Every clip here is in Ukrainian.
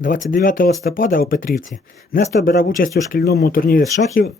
29 листопада у Петрівці Нестор брав участь у шкільному турнірі з шахів,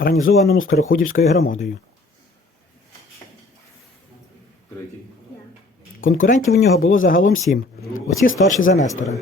організованому Скороходівською громадою. Конкурентів у нього було загалом сім, усі старші за Нестора.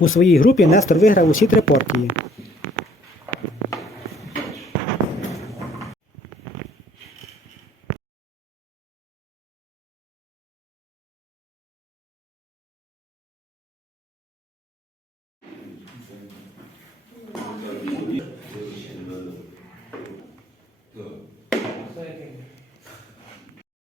У своїй групі Нестор виграв усі три партії.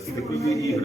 Стикові ігри.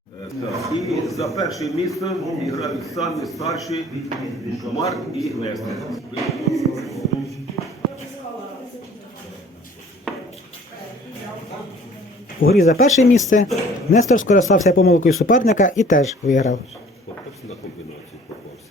І за перше місце грають самі старші Марк і Нестор. У грі за перше місце Нестор скористався помилкою суперника і теж виграв. На комбінацію, попався.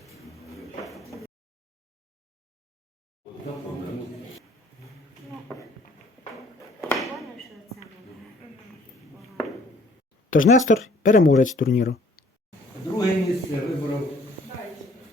Тож Нестор переможець турніру. Друге місце виборов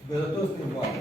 Безотосний Ван.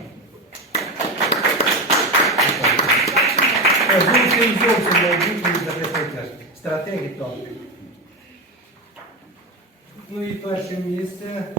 Зовсім зовсім майбутній захисник стратегії тактик. Ну і перше місце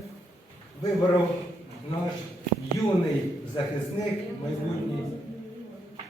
виборов наш юний захисник, майбутній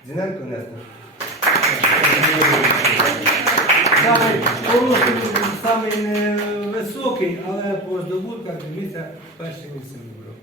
Зіненко Нестор. Далі самий невисокий, але по здобутках дивіться перше місце вибрав.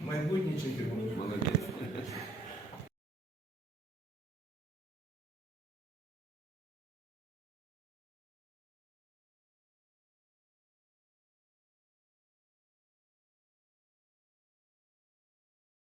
Майбутній чемпіон.